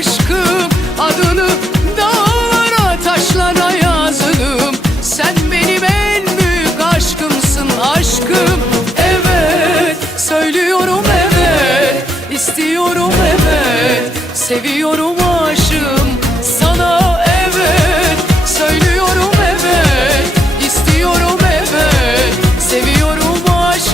Aşkım adını dağlara taşlara yazdım Sen benim en büyük aşkımsın Aşkım. Evet söylüyorum evet istiyorum evet seviyorum aşığım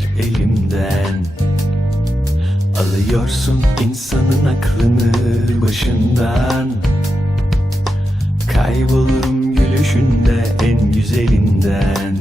teker elimden. Alıyorsun insanın aklını başından. Kaybolurum gülüşünde en güzelinden.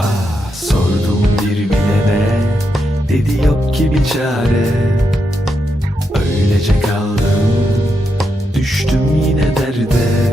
Ah sordum bir bilene Dedi yok ki bir çare. Öylece kaldım Düştüm yine derde.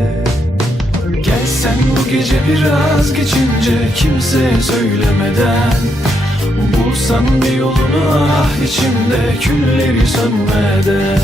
Gelsen bu gece biraz geçince Kimseye söylemeden Bulsam bir yolunu ah içimde Külleri sönmeden.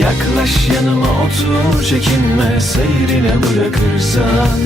Yaklaş yanıma otur çekinme Seyrine bırakırsan.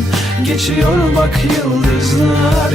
Geçiyor bak yıldızlar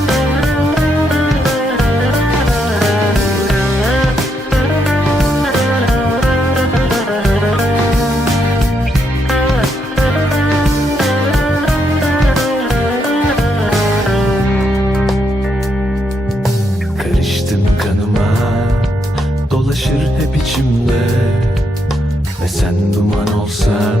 Ve sen duman olsan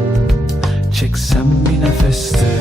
Çeksem bir nefeste.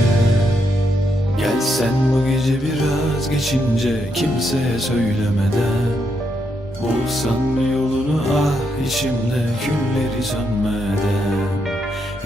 Gelsen bu gece biraz geçince Kimseye söylemeden. Bulsan yolunu ah içimde Külleri sönmeden.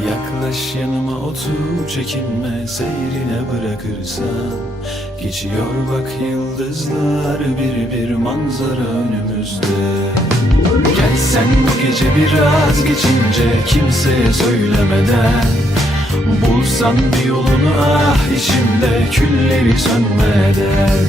Yaklaş yanıma otur çekinme Seyrine bırakırsan. Geçiyor bak yıldızlar Bir bir manzara önümüzde Gelsen bu gece biraz geçince Kimseye söylemeden. Bulsan bir yolunu ah içimde Külleri sönmeden.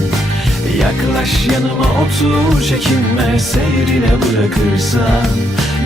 Yaklaş yanıma otur çekinme Seyrine bırakırsan.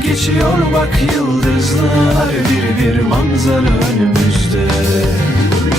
Geçiyor bak yıldızlar Bir bir manzara önümüzde.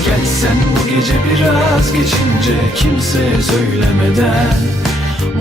Gelsen bu gece biraz geçince Kimseye söylemeden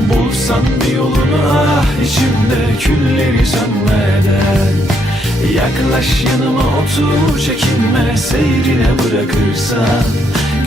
Bulsan bir yolunu ah içimde külleri sönmeden Yaklaş yanıma otur çekinme seyrine bırakırsan.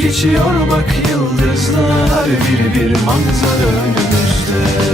Geçiyor bak yıldızlar bir bir manzara önümüzde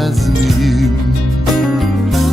vermez miyim?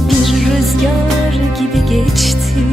Bir rüzgar gibi geçti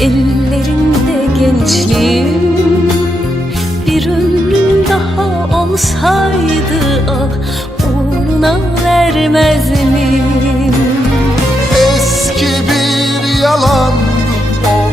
Ellerinde gençliğim Bir ömrüm daha olsaydı ah Uğruna vermez miyim? Eski bir yalandı o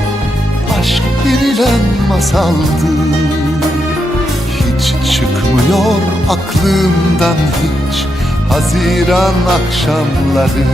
Aşk denilen masaldı çıkmıyor aklımdan hiç Haziran akşamları.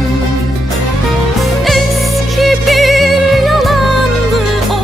Eski bir yalandı o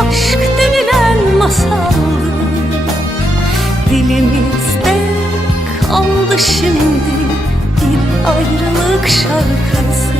Aşk denilen masaldı. Dilimizde kaldı şimdi Bir ayrılık şarkısı.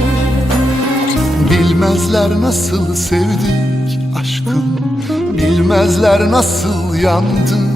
Bilmezler nasıl sevdik aşkım Bilmezler nasıl yandık.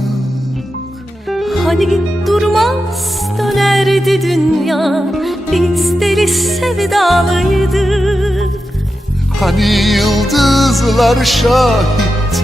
Hani durmaz dönerdi dünya Biz deli sevdalıydık Hani yıldızlar şahit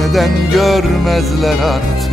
Neden görmezler artık?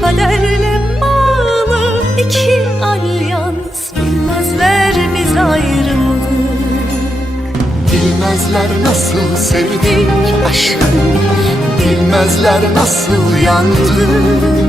Kaderle bağlı iki alyans Bilmezler biz ayrıldık. Bilmezler nasıl sevdik aşkım Bilmezler nasıl yandık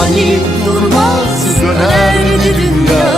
Hani durmaz dönerdi dünya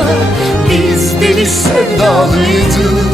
Biz deli sevdalıydık.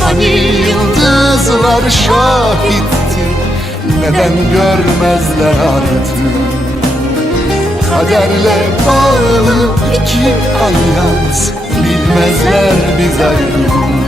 Hani yıldızlar şahitti Neden görmezler artık? Kaderle bağlı iki alyans Bilmezler biz ayrıldık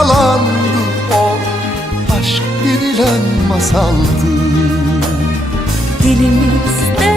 yalandı o Aşk denilen masaldı. Dilimizde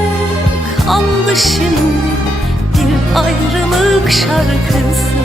kaldı şimdi Bir ayrılık şarkısı.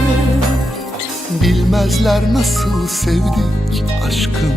Bilmezler nasıl sevdik aşkım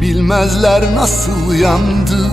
Bilmezler nasıl yandı.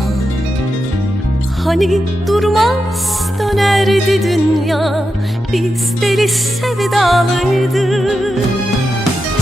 Hani durmaz dönerdi dünya Biz deli sevdalıydık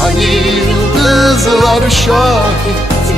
Hani kızlar şahitti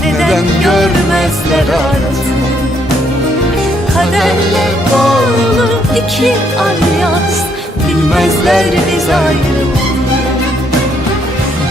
Neden görmezler artık? Kaderle bağlı iki alyans Bilmezler biz ayrı.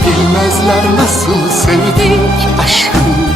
Bilmezler nasıl sevdik aşkını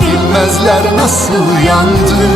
Bilmezler nasıl yandı.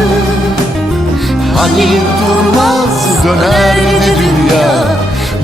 Hani durmaz dönerdi dünya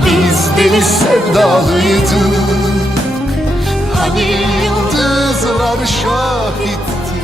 biz deli sevdalıydık Hani yıldızlar şahitti.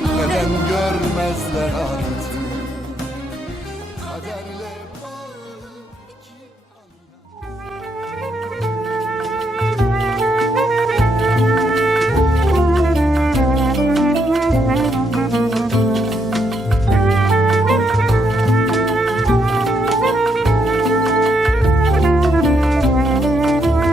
Neden görmezler artık?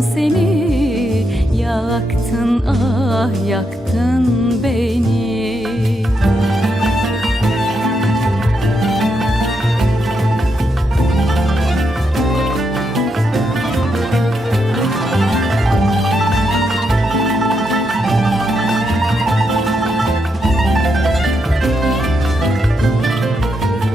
seni Yaktın ah yaktın beni.